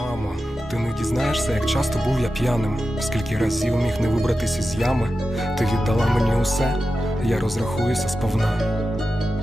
Мамо, ти не дізнаєшся, як часто був я п'яним, скільки разів міг не вибратися з ями. Ти віддала мені усе, я розрахуюся сповна.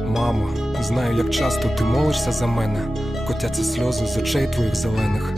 Мамо, знаю, як часто ти молишся за мене, котяться сльози з очей твоїх зелених.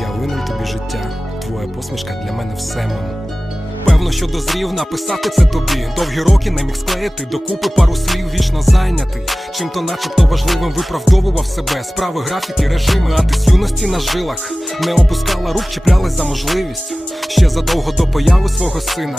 Я винен тобі життя, твоя посмішка для мене все, мам. Певно, що дозрів написати це тобі. Довгі роки не міг склеїти докупи пару слів, вічно зайнятий. Чим то начебто важливим виправдовував себе. Справи, графіки, режими, а ти з юності на жилах. Не опускала рук, чіплялась за можливість. Ще задовго до появи свого сина.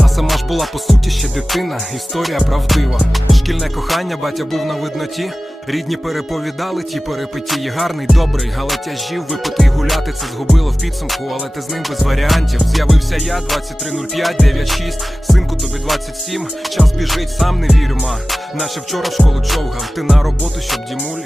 А сама ж була по суті ще дитина, історія правдива. Шкільне кохання, батя був на видноті. Рідні переповідали ті перепитії, гарний, добрий, але тяжів випити гуляти це згубило в підсумку, але ти з ним без варіантів. З'явився я 2305 96 Синку тобі 27 Час біжить, сам не вірю, ма. Наче вчора в школу човгав. Ти на роботу, щоб дімулі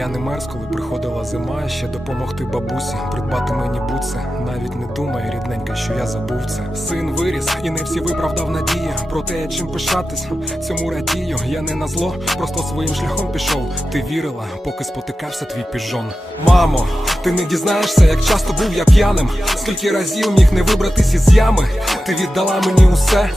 я не мерз, коли приходила зима, ще допомогти бабусі, придбати мені буци. Навіть не думай, рідненька, що я забув це. Син виріс, і не всі виправдав надії. Проте я чим пишатись, цьому радію. Я не на зло, просто своїм шляхом пішов. Ти вірила, поки спотикався твій піжон. Мамо, ти не дізнаєшся, як часто був я п'яним. Скільки разів міг не вибратись із ями. Ти віддала мені усе,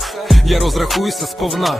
я розрахуюся сповна.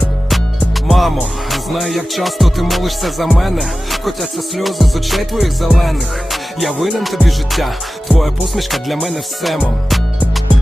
Мамо, знаю, як часто ти молишся за мене, котяться сльози з очей твоїх зелених. Я винен тобі життя, твоя посмішка для мене все, мам.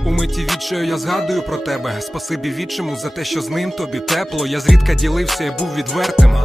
У миті відчаю я згадую про тебе. Спасибі відчиму за те, що з ним тобі тепло. Я зрідка ділився і був відвертим.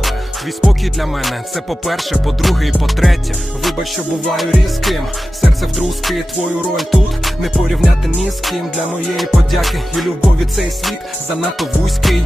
Твій спокій для мене це по-перше, по-друге і по-третє. Вибач, що буваю різким. Серце втрузки, твою роль тут не порівняти ні з ким для моєї подяки і любові цей світ занадто вузький.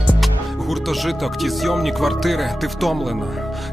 Гуртожиток, ті зйомні квартири, ти втомлена.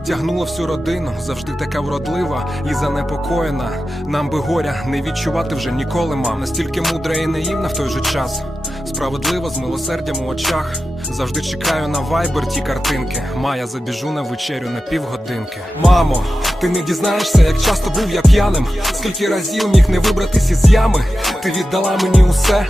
Тягнула всю родину, завжди така вродлива і занепокоєна. Нам би горя не відчувати вже ніколи, мам. Настільки мудра і наївна в той же час. Справедлива з милосердям у очах. Завжди чекаю на вайбер ті картинки. Мая забіжу на вечерю на півгодинки. Мамо, ти не дізнаєшся, як часто був я п'яним. Скільки разів міг не вибратись із ями. Ти віддала мені усе,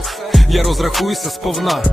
я розрахуюся сповна.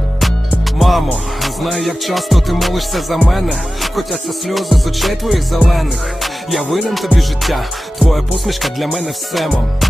Мамо, знаю, як часто ти молишся за мене, котяться сльози з очей твоїх зелених. Я винен тобі життя, твоя посмішка для мене все, мам.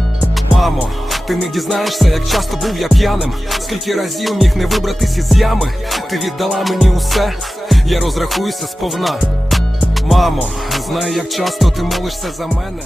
Мамо, ти не дізнаєшся, як часто був я п'яним. Скільки разів міг не вибратись із ями. Ти віддала мені усе, я розрахуюся сповна. Мамо, знаю, як часто ти молишся за мене.